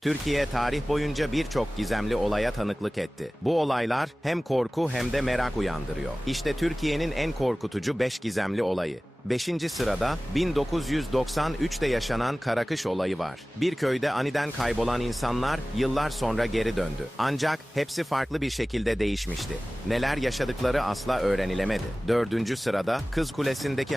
Türkiye tarih boyunca birçok gizemli olaya tanıklık etti. Bu olaylar hem korku hem de merak uyandırıyor. İşte Türkiye'nin en korkutucu 5 gizemli olayı. 5. sırada 1993'te yaşanan Karakış olayı var. Bir köyde aniden kaybolan insanlar yıllar sonra geri döndü. Ancak hepsi farklı bir şekilde değişmişti. Neler yaşadıkları asla öğrenilemedi. 4. sırada Kız Kulesi'ndeki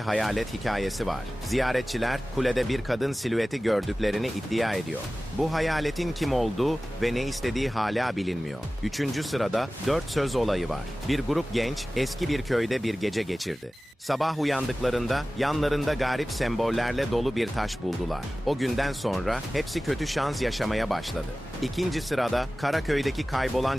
hayalet hikayesi var. Ziyaretçiler kulede bir kadın silüeti gördüklerini iddia ediyor. Bu hayaletin kim olduğu ve ne istediği hala bilinmiyor. 3. sırada 4 söz olayı var. Bir grup genç eski bir köyde bir gece geçirdi. Sabah uyandıklarında yanlarında garip sembollerle dolu bir taş buldular. O günden sonra hepsi kötü şans yaşamaya başladı. İkinci sırada Karaköy'deki kaybolan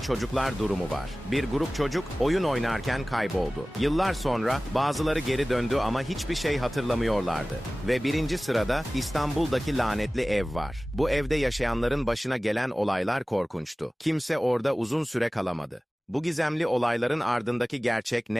çocuklar durumu var. Bir grup çocuk oyun oynarken kayboldu. Yıllar sonra bazıları geri döndü ama hiçbir şey hatırlamıyorlardı. Ve birinci sırada İstanbul'daki lanetli ev var. Bu evde yaşayanların başına gelen olaylar korkunçtu. Kimse orada uzun süre kalamadı. Bu gizemli olayların ardındaki gerçek ne?